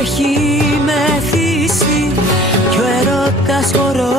έχει μεθύσει. Κι ο ερώτας χορό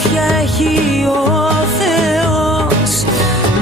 αλήθεια έχει ο Θεός.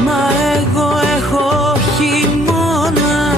Μα εγώ έχω χειμώνα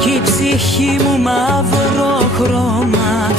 Κι η ψυχή μου μαύρο χρώμα.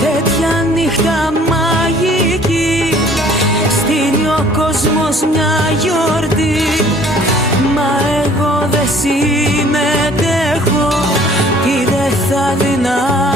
Τέτοια νύχτα μαγική Στείνει ο κόσμος μια γιορτή. Μα εγώ δεν συμμετέχω Ή δεν θα δυνάμω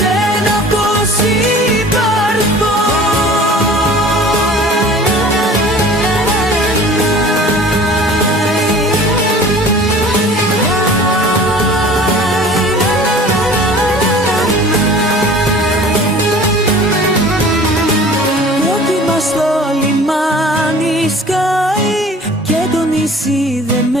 και το νησί δεν με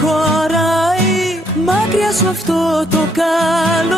χωράει. Μακριά σου αυτό το καλό